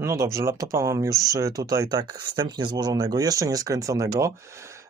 No dobrze, laptopa mam już y, tutaj tak wstępnie złożonego, jeszcze nie skręconego.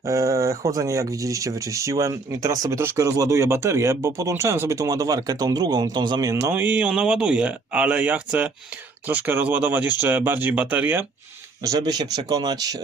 E, chłodzenie, jak widzieliście, wyczyściłem. I teraz sobie troszkę rozładuję baterię, bo podłączyłem sobie tą ładowarkę, tą drugą, tą zamienną i ona ładuje, ale ja chcę troszkę rozładować jeszcze bardziej baterię, żeby się przekonać e,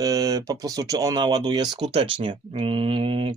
po prostu, czy ona ładuje skutecznie. Mm,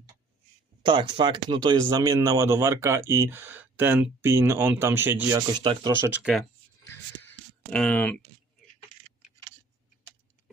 tak, fakt, no to jest zamienna ładowarka i ten pin, on tam siedzi jakoś tak troszeczkę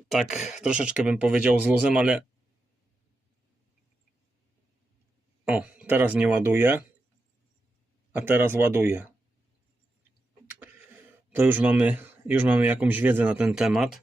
tak troszeczkę bym powiedział z luzem, ale o, teraz nie ładuje, a teraz ładuje. To już mamy, już mamy jakąś wiedzę na ten temat,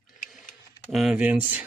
e, więc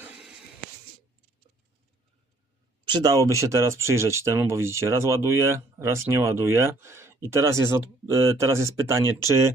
przydałoby się teraz przyjrzeć temu, bo widzicie, raz ładuje, raz nie ładuje. I teraz jest, e, teraz jest pytanie, czy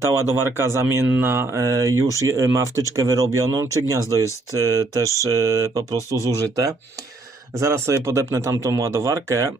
ta ładowarka zamienna e, już ma wtyczkę wyrobioną, czy gniazdo jest e, też e, po prostu zużyte. Zaraz sobie podepnę tamtą ładowarkę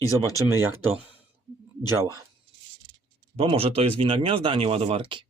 i zobaczymy, jak to działa. Bo może to jest wina gniazda, a nie ładowarki.